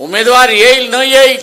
उमेदवार येईल न येईल?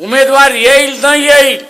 उमेदवार येईल न येईल?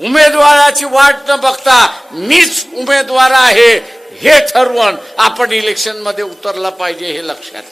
उमेदवाराची वाट न बघता मीच उमेदवार आहे हे ठरवण आपण इलेक्शनमध्ये उतरला पाहिजे हे लक्षात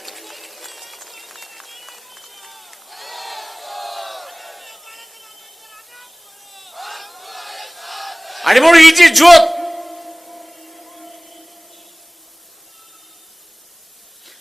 आणि म्हणून ही जी ज्योत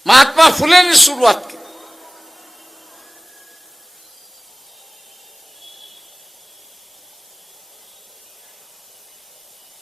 महात्मा फुलेंनी सुरुवात केली.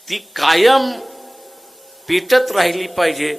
ती कायम पेटत राहिली पाहिजे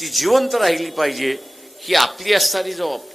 ती जिवंत राहिली पाहिजे ही आपली असणारी जबाबदारी.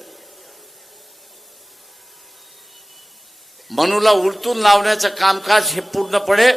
मनूला उलटून लावण्याचं कामकाज हे पूर्णपणे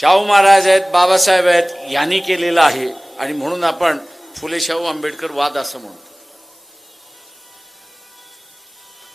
शाहू महाराज आहेत बाबासाहेब आहेत यांनी केलेलं आहे. आणि म्हणून आपण फुले शाहू आंबेडकर वाद असं म्हणतो.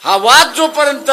हा वाद जोपर्यंत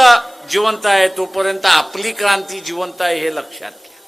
जिवंत आहे तोपर्यंत आपली क्रांती जिवंत आहे हे लक्षात घ्या.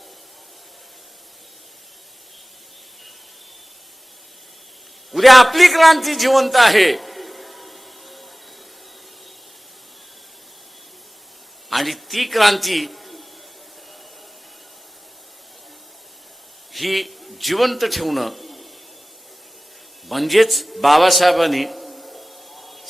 उद्या आपली क्रांती जिवंत आहे. आणि ती क्रांती ही जिवंत ठेवणं. म्हणजेच बाबासाहेबांनी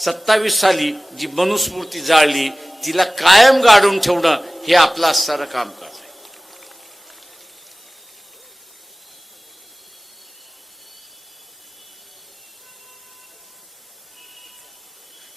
सत्तावीस साली जी मनुस्मृती जाळली तिला कायम गाडून ठेवणं हे आपलं असणारं कामकाज आहे.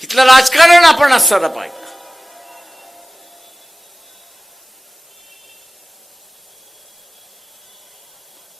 इथलं राजकारण आपण असणारं पाहिजे.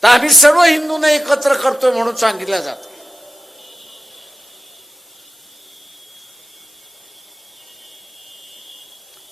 तर आम्ही सर्व हिंदूंना एकत्र करतोय म्हणून सांगितलं जातं.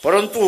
परंतु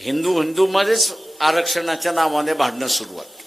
हिंदू हिंदूमध्येच आरक्षणाच्या नावाने भांडणं सुरुवात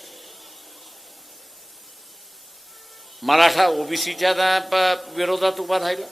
मराठा ओबीसीच्या विरोधात उभा राहिला.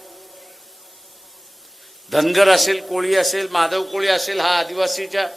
धनगर असेल कोळी असेल माधव कोळी असेल हा आदिवासीच्या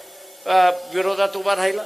विरोधात उभा राहिला.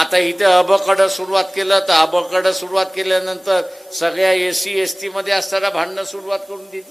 आता इथे अबकडं सुरुवात केलं तर अबकडं सुरुवात केल्यानंतर सगळ्या एस सी एस टीमध्ये असताना भांडणं सुरुवात करून दिली.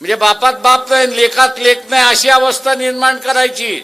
म्हणजे बापात बाप नाही लेखात लेख नाही अशी अवस्था निर्माण करायची.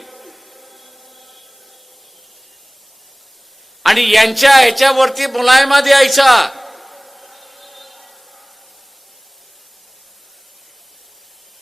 आणि यांच्या ह्याच्यावरती मुलायमा द्यायचा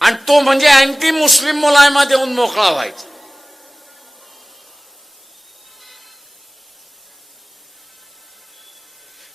आणि तो म्हणजे अँटी मुस्लिम मुलायमा देऊन मोकळा व्हायचा.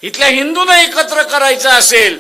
इथल्या हिंदूंना एकत्र करायचं असेल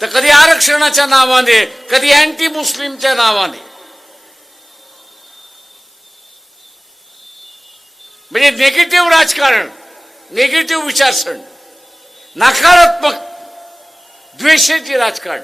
तर कधी आरक्षणाच्या नावाने कधी अँटी मुस्लिमच्या नावाने. म्हणजे निगेटिव्ह राजकारण निगेटिव्ह विचारसरणी नकारात्मक द्वेषाची राजकारण.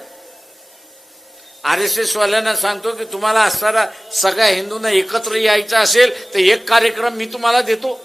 आर एस एस वाल्यांना सांगतो की तुम्हाला असणारा सगळ्या हिंदूंना एकत्र यायचं असेल तर एक कार्यक्रम मी तुम्हाला देतो.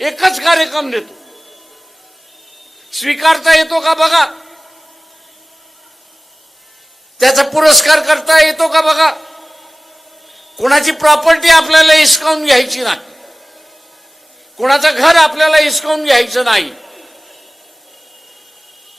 एकच कार्यक्रम देतो. स्वीकारता येतो का बघा? त्याचा पुरस्कार करता येतो का बघा? कोणाची प्रॉपर्टी आपल्याला हिसकावून घ्यायची नाही. कोणाचं घर आपल्याला हिसकावून घ्यायचं नाही.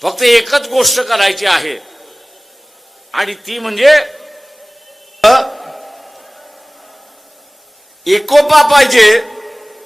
फक्त एकच गोष्ट करायची आहे. आणि ती म्हणजे एकोपा पाहिजे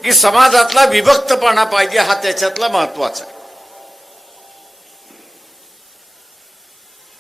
की समाजातला विभक्तपणा पाहिजे हा त्याच्यातला महत्त्वाचा आहे.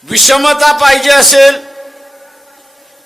विषमता पाहिजे असेल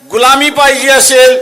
गुलामी पाहिजे असेल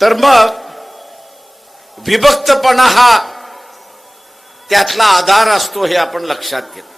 तर मग विभक्तपणा हा त्यातला आधार असतो हे आपण लक्षात घेतो.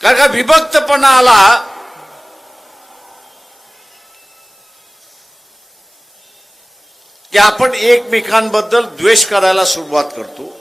कारण का विभक्तपणा आला की आपण एकमेकांबद्दल द्वेष करायला सुरुवात करतो.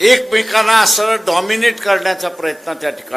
एकमेकांना असं डॉमिनेट करण्याचा प्रयत्न त्या ठिकाणी